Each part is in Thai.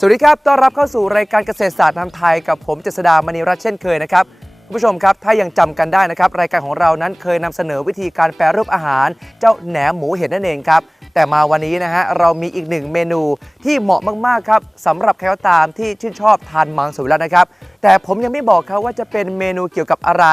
สวัสดีครับ ต้อนรับเข้าสู่รายการเกษตรศาสตร์นำไทยกับผมเจษดามณีรัตน์เช่นเคยนะครับคุณผู้ชมครับ ถ้ายังจำกันได้นะครับ รายการของเรานั้นเคยนำเสนอวิธีการแปรรูปอาหาร เจ้าแหนมหมูเห็ดนั่นเองครับ แต่มาวันนี้นะฮะเรามีอีกหนึ่งเมนูที่เหมาะมากๆครับสำหรับใครก็ตามที่ชื่นชอบทานมังสวิรัตนะครับ แต่ผมยังไม่บอกครับว่าจะเป็นเมนูเกี่ยวกับอะไร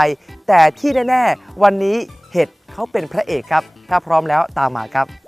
แต่ที่แน่ๆวันนี้เห็ดเขาเป็นพระเอกครับ ถ้าพร้อมแล้วตามมาครับ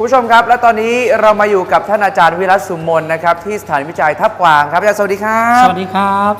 คุณผู้ชมครับ และตอนนี้เรามาอยู่กับท่านอาจารย์วิรัตสุมนนะครับที่สถานวิจัยทับกวางครับอาจารย์สวัสดีครับ สวัสดีครับ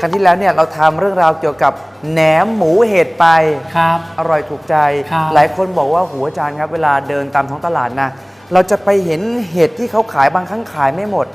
ครั้งที่แล้วเนี่ยเราทำเรื่องราวเกี่ยวกับแหนมหมูเห็ดไป ครับ อร่อยถูกใจ ครับ หลายคนบอกว่าหัวอาจารย์ครับ เวลาเดินตามท้องตลาดนะ เราจะไปเห็นเห็ดที่เขาขายบางครั้งขายไม่หมด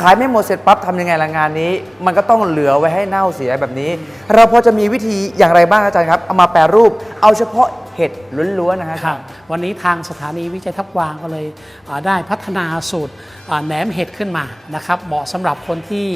ขายไม่หมดเสร็จปั๊บทำยังไงละงานนี้ มันก็ต้องเหลือไว้ให้เน่าเสียแบบนี้ เราพอจะมีวิธีอย่างไรบ้างอาจารย์ครับ เอามาแปรรูป เอาเฉพาะเห็ดล้วนๆนะฮะ ครับวันนี้ทางสถานีวิจัยทับกวางก็เลยอ่าได้พัฒนาสูตรอ่าแหนมเห็ดขึ้นมานะครับเหมาะสำหรับคนที่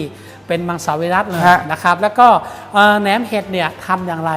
เป็นมังสวิรัตเลยฮะนะครับ แล้วก็เอ่อแหนมเห็ดเนี่ยทำอย่างไร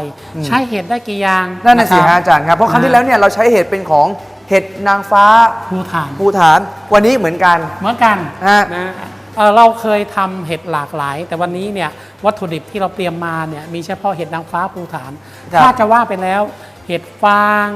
ใช้เห็ดได้กี่อย่างนั่นน่ะสิคฮะรับอาจารย์ครับ เพราะครั้งที่แล้วเนี่ยเราใช้เห็ดเป็นของเห็ดนางฟ้าภูฐาน ภูฐาน วันนี้เหมือนกัน เหมือนกันฮะ นะ เอ่อเราเคยทำเห็ดหลากหลาย แต่วันนี้เนี่ยวัตถุดิบที่เราเตรียมมาเนี่ยมีเฉพาะเห็ดนางฟ้าภูฐานครับถ้าจะว่าไปแล้ว เห็ดฟาง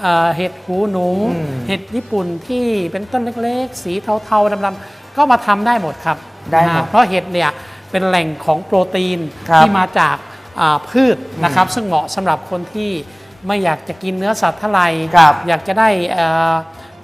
เอ่อเห็ดหูหนูอืมเห็ดญี่ปุ่นที่เป็นต้นเล็กๆ สีเทาๆดำๆก็มาทำได้หมดครับได้หมดนะเพราะเห็ดเนี่ยเป็นแหล่งของโปรตีนครับที่มาจากอ่าพืชนะครับ ซึ่งเหมาะสำหรับคนที่ไม่อยากจะกินเนื้อสัตว์เท่าไหร่ครับอยากจะได้เอ่อ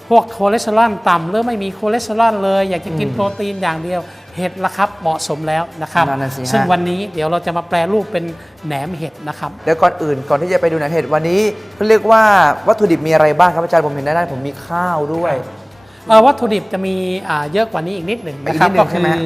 พวกคอเลสเตอรอลต่ำหรือไม่มีคอเลสเตอรอลเลย อยากจะกินโปรตีนอย่างเดียว เห็ดละครับเหมาะสมแล้วนะครับ นั่นน่ะสิฮะ ซึ่งวันนี้เดี๋ยวเราจะมาแปลรูปเป็นแหนมเห็ดนะครับ เดี๋ยวก่อนอื่นก่อนที่จะไปดูแหนมเห็ดวันนี้เขาเรียกว่าวัตถุดิบมีอะไรบ้างครับอาจารย์ผมเห็นด้านหน้าผมมีข้าวด้วย เอ่อวัตถุดิบจะมีอ่าเยอะกว่านี้อีกนิดหนึ่งนะครับอีกนิดหนึ่ก็งใช่คืไหมอ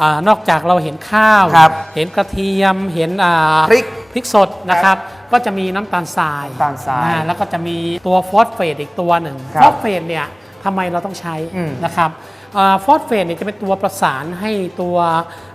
อ่านอกจากเราเห็นข้าว ครับเห็นกระเทียมเห็นอ่าพริกพริกสดนะครับ ก็จะมีน้ำตาลทรายน้ำตาลทรายอ่แล้วก็จะมีตัวฟอสเฟตอีกตัวหนึ่งครับฟอสเฟตเนี่ยทำไมเราต้องใช้อืมนะครับอ่าฟอสเฟตเนี่ยจะเป็นตัวประสานให้ตัว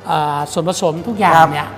อ่าส่วนผสมทุกอย่างครับ เนี่ย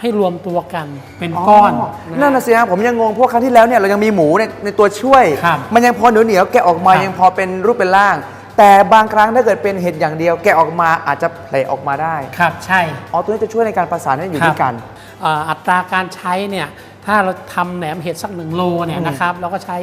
ให้รวมตัวกันเป็นก้อนนะ นั่นน่ะสิครับผมยังงงพวกครั้งที่แล้วเนี่ยเรายังมีหมูในในตัวช่วย ครับมันยังพอเหนียวเหนียวๆแกะออกมาครับ ยังพอเป็นรูปเป็นร่าง แต่บางครั้งถ้าเกิดเป็นเห็ดอย่างเดียว แกะออกมาอาจจะแผลออกมาได้ครับใช่ อ๋อตัวนี้จะช่วยในการประสานให้อยู่ด้วยกัน เอ่ออัตราการใช้เนี่ย ถ้าเราทำแหนมเห็ดสักหนึ่งโลเนี่ยนะครับเราก็ใช้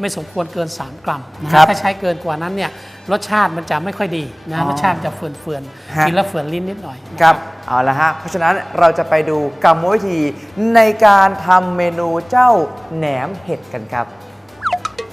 ไม่สมควรเกิน 3 กรัมนะคครัรับบถ้าใช้เกินกว่านั้นเนี่ยรสชาติมันจะไม่ค่อยดีอ๋นะอรสชาติมันจะเฟื่อนฮะๆกินแล้วเฟื่อนลิ้นนิดหน่อยครับเอาละฮะเพราะฉะนั้นเราจะไปดูกรรมวิธีในการทำเมนูเจ้าแหนมเห็ดกันครับ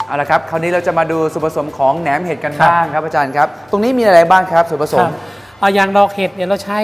เอาละครับคราวนี้เราจะมาดูส่วนผสมของแหนมเห็ดกันครับบ้างครับอาจารย์ครับ ตรงนี้มีอะไรบ้างครับส่วนผสคมรับเอาอย่างดอกเห็ดเนี่ยเราใช้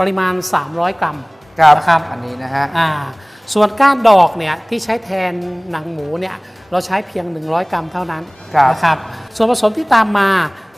ปริมาณ 300 กรัมครับนะครับอันนี้นะฮะอ่า ส่วนก้านดอกเนี่ยที่ใช้แทนหนังหมูเนี่ยเราใช้เพียง 100 กรัมเท่านั้นครับนะครับส่วนผสมที่ตามมา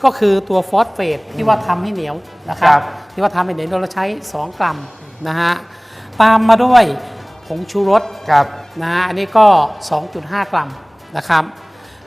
ก็คือตัวฟอสเฟตที่ว่าทำให้เหนียวนะครัครับบที่ว่าทำให้เหนียวเราใช้ 2 กรัมนะฮะตามมาด้วยผงชูรสครับนะฮะอันนี้ก็ 2.5 กรัมนะครับ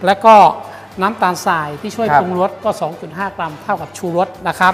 แล้วก็น้ำตาลทรายที่ช่วยครับปรุงรสก็ 2.5 กรัมเท่ากับชูรสนะครับ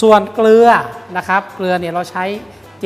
ส่วนเกลือนะครับ เกลือเนี่ยเราใช้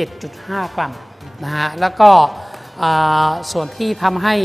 7.5 กรัม นะฮะแล้วก็อ่าส่วนที่ทำให้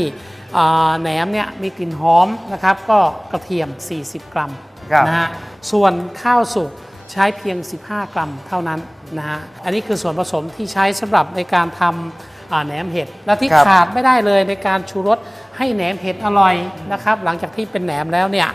อ่าแหนมเนี่ยมีกลิ่นหอมนะครับ ก็กระเทียม 40 กรัมครับนะฮะส่วนข้าวสุกใช้เพียง 15 กรัมเท่านั้นนะฮะอันนี้คือส่วนผสมที่ใช้สำหรับในการทำอ่าแหนมเห็ดและที่ครับขาดไม่ได้เลยในการชูรสให้แหนมเห็ดอร่อยนะครับ หลังจากที่เป็นแหนมแล้วเนี่ย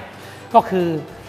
ก็คืออ่า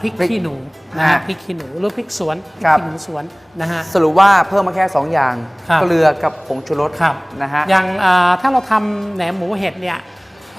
พริกพริกขี้หนูนะฮะฮะพริกขี้หนูหรือพริกสวนพริกครับ ขี้หนูสวนนะฮะ สรุปว่าเพิ่มมาแค่ 2 อย่าง ครับ เกลือกับผงชูรสครับนะฮะ อย่างอ่าถ้าเราทำแหนมหมูเห็ดเนี่ย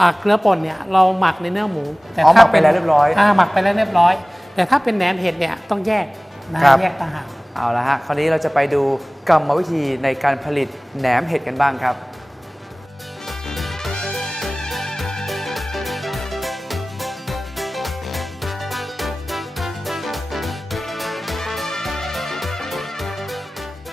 อ่าเกลือป่นเนี่ยเราหมักในเนื้อหมูอ๋อหมักไปแล้วเรียบร้อยาหมักไปแล้วเรียบร้อย แต่ถ้าเป็นแหนมเห็ดเนี่ยต้องแยกนะครัฮะบแยกต่างหาก เอาละฮะ คราวนี้เราจะไปดูกรรมวิธีในการผลิตแหนมเห็ดกันบ้างครับ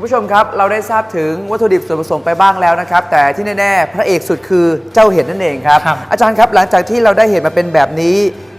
คุณผู้ชมครับ เราได้ทราบถึงวัตถุดิบส่วนผสมไปบ้างแล้วนะครับ แต่ที่แน่ๆ พระเอกสุดคือเจ้าเห็ดนั่นเองครับ ครับ อาจารย์ครับหลังจากที่เราได้เห็ดมาเป็นแบบนี้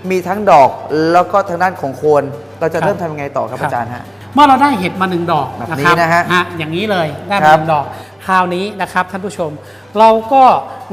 มีทั้งดอกแล้วก็ทางด้านของโคน เราจะเริ่มทำยังไงต่อครับอาจารย์ฮะ เมื่อเราได้เห็ดมาหนึ่งดอกแบบนะนี้ครับนะฮะฮะอย่างนี้เลยได้ครัมาบหนึ่งดอก คราวนี้นะครับท่านผู้ชม เราก็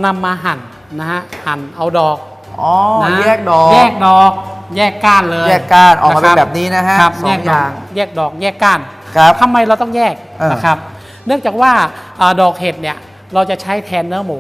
นำมาหั่นนะฮะหั่นเอาดอกอ๋อนะแยกดอก แยกดอก แยกก้านเลยแยกก้านออกมาเป็นครัแบบนี้นะฮะครับสองแยกดออกย่างแยกดอกแยกก้าน ครับทำไมเราต้องแยกเออนะครับ เนื่องจากว่าอ่าดอกเห็ดเนี่ยเราจะใช้แทนเนื้อหมู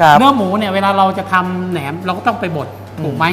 ครับเนื้อหมูเนี่ยเวลาเราจะทำแหนมเราก็ต้องไปบดถูกไหม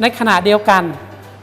ในขณะเดียวกัน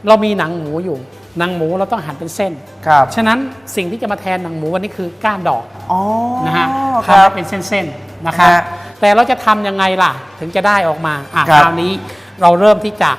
เรามีหนังหมูอยู่ หนังหมูเราต้องหั่นเป็นเส้นครับฉะนั้นสิ่งที่จะมาแทนหนังหมูวันนี้คือก้านดอกอ๋อนะฮะคทำรับให้เป็นเส้นๆนะครับฮะแต่เราจะทำยังไงล่ะ ถึงจะได้ออกมาอะครับคราวนี้เราเริ่มที่จะ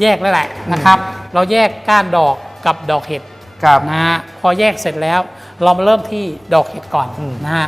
แยกแล้วแหละนะครับ เราแยกก้านดอกกับดอกเห็ด ครับนะฮะพอแยกเสร็จแล้ว เรามาเริ่มที่ดอกเห็ดก่อนอืมนะฮะ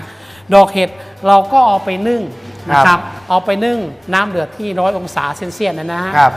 ดอกเห็ดเราก็เอาไปนึ่งนะคครัรับ บเอาไปนึ่งน้ำเดือดที่ร้อยองศาเซนเซียสนะนะฮะครับ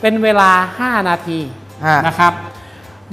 เป็นเวลา 5 นาทีฮะ นะครับ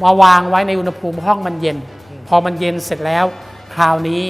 มาวางไว้ในอุณหภูมิห้องมันเย็น พอมันเย็นเสร็จแล้ว คราวนี้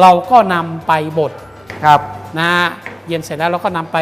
เราก็นำไปบด ครับ นะฮะเย็นเสร็จแล้วเราก็นำไป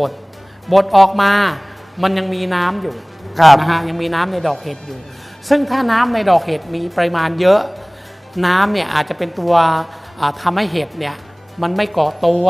บดบดออกมา มันยังมีน้ำอยู่ครับนะฮะยังมีน้ำในดอกเห็ดอยู่ ซึ่งถ้าน้ำในดอกเห็ดมีปริมาณเยอะ น้ำเนี่ยอาจจะเป็นตัวอ่าทำให้เห็ดเนี่ยมันไม่เกาะตัว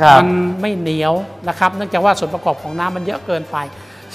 ครับมันไม่เหนียวนะครับ เนื่องจากว่าส่วนประกอบของน้ำมันเยอะเกินไป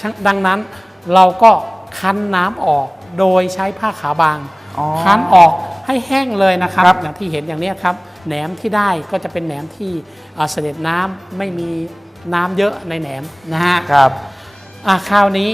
ฉะดังนั้นเราก็คั้นน้ำออกโดยใช้ผ้าขาวบางอ๋อคั้นออกให้แห้งเลยนะครับครับอย่างที่เห็นอย่างเนี้ยครับแหนมที่ได้ก็จะเป็นแหนมที่อ่าเสด็จน้ำไม่มีน้ำเยอะในแหนมนะฮะครับอะคราวนี้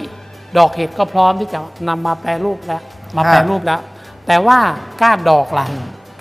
ดอกเห็ดก็พร้อมที่จะนำมาแปรรูปแล้ว มาครับแปรรูปแล้ว แต่ว่าก้านดอกล่ะ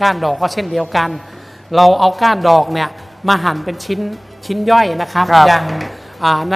ก้านดอกก็เช่นเดียวกัน เราเอาก้านดอกเนี่ยมาหั่นเป็นชิ้นชิ้นย่อยนะครับครับอย่างอ่าใน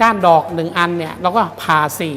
ก้านดอกหนึ่งอันเนี่ยเราก็ผ่าสี่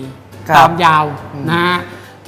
ครับตามยาวอืมนะฮะ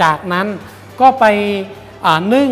จากนั้นก็ไปอ่านึ่ง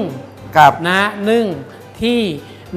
ครับนะนึ่งที่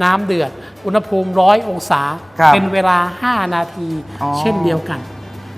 น้ำเดือด อุณหภูมิร้อยองศาครับเป็นเวลา 5 นาทีอ๋อเช่นเดียวกัน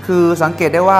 คือสังเกตได้ว่า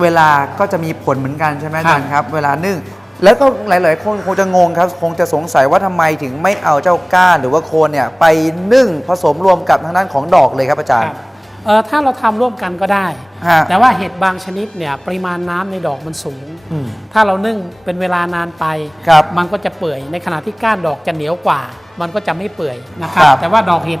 เวลาก็จะมีผลเหมือนกันใช่ไหมครับอาจารย์ครับ เวลานึ่ง แล้วก็หลาย ๆ คนคงจะงงครับ คงจะสงสัยว่าทำไมถึงไม่เอาเจ้าก้านหรือว่าโคนเนี่ยไปนึ่งผสมรวมกับทางด้านของดอกเลยครับอาจารคย์รับเอ่อถ้าเราทำร่วมกันก็ได้ฮะแต่ว่าเห็ดบางชนิดเนี่ยปริมาณน้ำในดอกมันสูงอืมถ้าเรานึ่งเป็นเวลานานไปครับมันก็จะเปื่อย ในขณะที่ก้านดอกจะเหนียวกว่า มันก็จะไม่เปื่อยนะครับครับแต่ว่าดอกเห็ด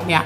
เนี่ย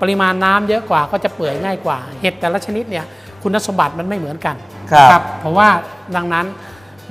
ปริมาณน้ำเยอะกว่าก็จะเปื่อยง่ายกว่า เห็ดแต่ละชนิดเนี่ยคุณสมบัติมันไม่เหมือนกัน ครับ เพราะว่าดังนั้น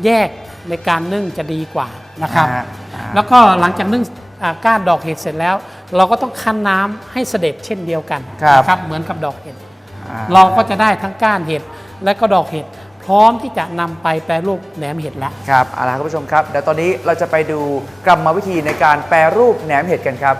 แยกในการนึ่งจะดีกว่านะครับ อ่าอ่า แล้วก็หลังจากนึ่งอ่าก้านดอกเห็ดเสร็จแล้ว เราก็ต้องคั้นน้ำให้เสด็จเช่นเดียวกันครับ นะครับ เหมือนกับดอกเห็ด อ่า เราก็จะได้ทั้งก้านเห็ดและก็ดอกเห็ด พร้อมที่จะนำไปแปรรูปแหนมเห็ดแล้ว ครับเอาล่ะครับคุณผู้ชมครับ เดี๋ยวตอนนี้เราจะไปดูกรรมวิธีในการแปรรูปแหนมเห็ดกันครับ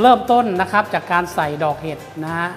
เริ่มต้นนะครับจากการใส่ดอกเห็ดนะฮะ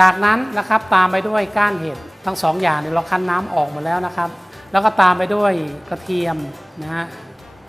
จากนั้นนะครับตามไปด้วยก้านเห็ดทั้งสองอย่างเนี่ยเราคั้นน้ำออกหมดแล้วนะครับ แล้วก็ตามไปด้วยกระเทียมนะฮะ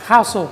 ข้าวสุก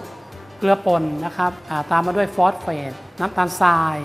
เกลือป่นนะครับาตามมาด้วยฟอสเฟตน้ำตาลทราย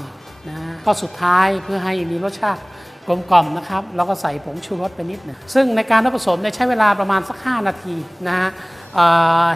นะก็สุดท้ายเพื่อให้มีรสชาติกลมกล่อมนะครับเราก็ใส่ผงชูรสไปนิดหนึ่งซึ่งในการผสมเนี่ยใช้เวลาประมาณสัก 5 นาทีนะฮะ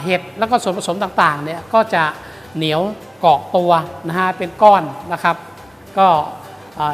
เห็ดแล้วก็ส่วนผสมต่างๆเนี่ยก็จะเหนียว เกาะตัวนะฮะเป็นก้อนนะครับ ก็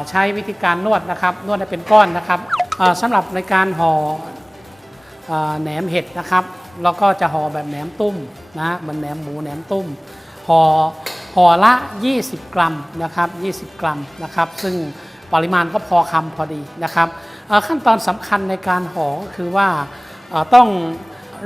ใช้วิธีการนวดนะครับ นวดให้เป็นก้อนนะครับสำหรับในการห่อเอ่อแหนมเห็ดนะครับเราก็จะห่อแบบแหนมตุ้มนะเหมันแหนมหมูแหนมตุ้มห่อห่อละ 20 กรัมนะครับ 20 กรัมนะครับ ซึ่งปริมาณก็พอคำพอดีนะครับขั้นตอนสำคัญในการห่อก็คือว่าต้อง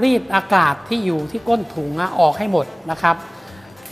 รีดอากาศที่อยู่ที่ก้นถุงออกให้หมดนะครับ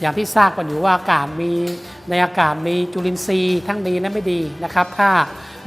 อย่างที่ทราบกันอยู่ว่าอากาศมีในอากาศมีจุลินทรีย์ทั้งดีและไม่ดีนะครับ ถ้า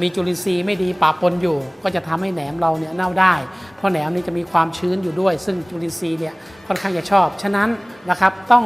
มีจุลินทรีย์ไม่ดีปะปนอยู่ ก็จะทำให้แหนมเราเนี่ยเน่าได้ เพราะแหนมนี่จะมีความชื้นอยู่ด้วย ซึ่งจุลินทรีย์เนี่ยค่อนข้างจะชอบ ฉะนั้นนะครับต้อง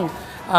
อ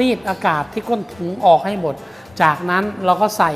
รีดอากาศที่ก้นถุงออกให้หมด จากนั้นเราก็ใส่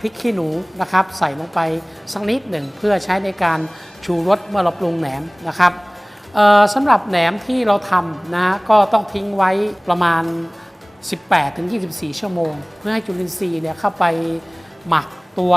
พริกขี้หนูนะครับ ใส่ลงไปสักนิดหนึ่งเพื่อใช้ในการชูรสเมื่อเราปรุงแหนมนะครับ สำหรับแหนมที่เราทำนะก็ต้องทิ้งไว้ประมาณ 18-24 ชั่วโมง เพื่อให้จุลินทรีย์เนี่ยเข้าไปหมักตัว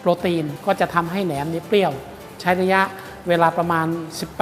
โปรตีนก็จะทำให้แหนมนี้เปรี้ยว ใช้ระยะเวลาประมาณ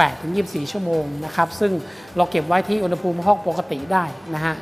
18-24 ชั่วโมงนะครับ ซึ่งเราเก็บไว้ที่อุณหภูมิห้องปกติได้นะฮะ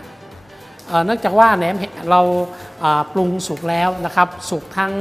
เนื่องจากว่าแหนมเห็ดเราปรุงสุกแล้วนะครับ สุกทั้ง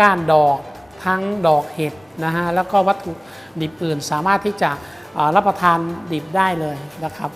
ก้านดอก ทั้งดอกเห็ดนะฮะแล้วก็วัตถุ ดิบอื่น สามารถที่จะอ่ารับประทานดิบได้เลยนะครับ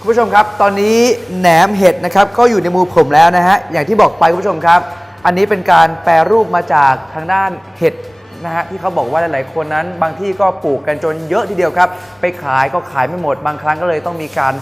คุณผู้ชมครับ ตอนนี้แหนมเห็ดนะครับก็อยู่ในมือผมแล้วนะฮะอย่างที่บอกไปคุณผู้ชมครับ อันนี้เป็นการแปรรูปมาจากทางด้านเห็ดนะฮะที่เขาบอกว่าหลาย ๆ คนนั้น บางที่ก็ปลูกกันจนเยอะทีเดียวครับ ไปขายก็ขายไม่หมดบางครั้งก็เลยต้องมีการ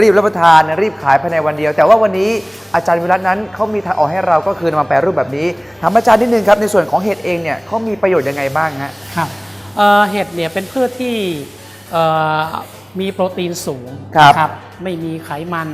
รีบรับประทานรีบขายภายในวันเดียว แต่ว่าวันนี้อาจารย์วิรัตนั้นเขามีทางออกให้เราก็คือนำมาแปรรูปแบบนี้ถามอาจารย์นิดนึงครับในส่วนของเห็ดเองเนี่ยเขามีประโยชน์ยังไงบ้างฮะครับ เอ่อเห็ดเนี่ยเป็นพืชที่เอ่อมีโปรตีนสูงครับนะไม่มีไขมัน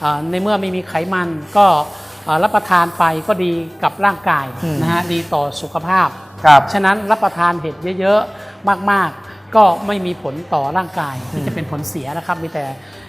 เอ่อในเมื่อไม่มีไขมันก็เอ่อรับประทานไปก็ดีกับร่างกายอืมนะฮะดีต่อสุขภาพครับฉะนั้นรับประทานเห็ดเยอะๆ มากๆ ก็ไม่มีผลต่อร่างกายที่จะเป็นผลเสียนะครับ มีแต่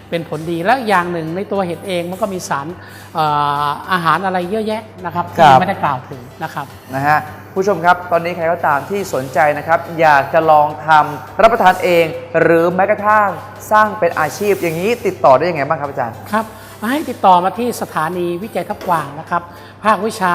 เป็นผลดีและอย่างหนึ่งในตัวเห็ดเองมันก็มีสารเอ่ออาหารอะไรเยอะแยะนะครับครัที่บไม่ได้กล่าวถึงนะครับนะฮะผู้ชมครับ ตอนนี้ใครก็ตามที่สนใจนะครับ อยากจะลองทำรับประทานเอง หรือแม้กระทั่งสร้างเป็นอาชีพอย่างนี้ติดต่อได้ยังไงบ้างครับอาจารย์ครับให้ติดต่อมาที่สถานีวิจัยทับกวางนะครับ ภาควิชา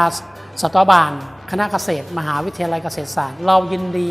สัตวบาล คณะเกษตร มหาวิทยาลัยเกษตรศาสตร์ เรายินดี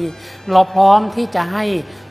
เราพร้อมที่จะให้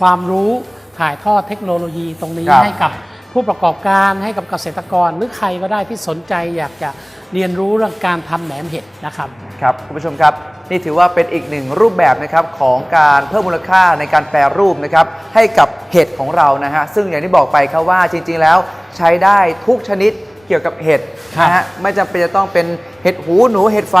ความรู้ถ่ายทอดเทคโนโลยีตรงนี้ครับ ให้กับผู้ประกอบการให้กับเกษตรกร หรือใครก็ได้ที่สนใจอยากจะเรียนรู้เรื่องการทำแหนมเห็ดนะครับ ครับคุณผู้ชมครับ นี่ถือว่าเป็นอีกหนึ่งรูปแบบนะครับของการเพิ่มมูลค่าในการแปรรูปนะครับให้กับเห็ดของเรานะฮะซึ่งอย่างที่บอกไปครับว่าจริงๆแล้วใช้ได้ทุกชนิด เกี่ยวกับเห็ดครับนะฮะไม่จำเป็นจะต้องเป็นเห็ดหูหนูเห็ดฟา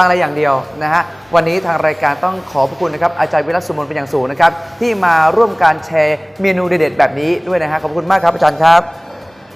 งอะไรอย่างเดียวนะฮะวันนี้ทางรายการต้องขอบพระคุณนะครับอาจารย์วิรัตสุมนเป็นอย่างสูงนะครับที่มาร่วมการแชร์เมนูเด็ดๆแบบนี้ด้วยนะฮะขอบคุณมากครับอาจารย์ครับ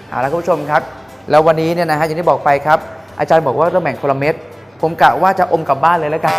เอาละคุณผู้ชมครับ แล้ววันนี้เนี่ยนะฮะอย่างที่บอกไปครับอาจารย์บอกว่าเริ่มแบ่งคนละเม็ดผมกะว่าจะอมกลับบ้านเลยแล้วกัน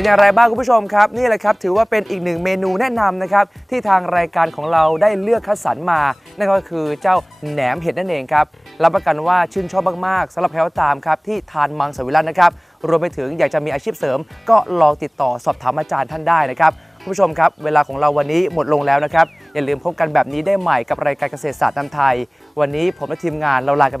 เป็นอย่างไรบ้างคุณผู้ชมครับ นี่แหละครับ ถือว่าเป็นอีกหนึ่งเมนูแนะนำนะครับ ที่ทางรายการของเราได้เลือกคัดสรรมา นั่นก็คือเจ้าแหนมเห็ดนั่นเองครับรับประกันว่าชื่นชอบมากๆสำหรับใครก็ตามครับที่ทานมังสวิรัตนะครับ รวมไปถึงอยากจะมีอาชีพเสริม ก็ลองติดต่อสอบถามอาจารย์ท่านได้นะครับคุณผู้ชมครับ เวลาของเราวันนี้หมดลงแล้วนะครับ อย่าลืมพบกันแบบนี้ได้ใหม่กับรายการเกษตรศาสตร์นำไทย วันนี้ผมและทีมงานเราลากัน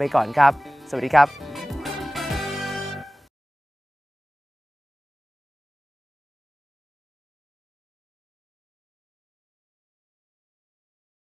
ไปก่อนครับ สวัสดีครับ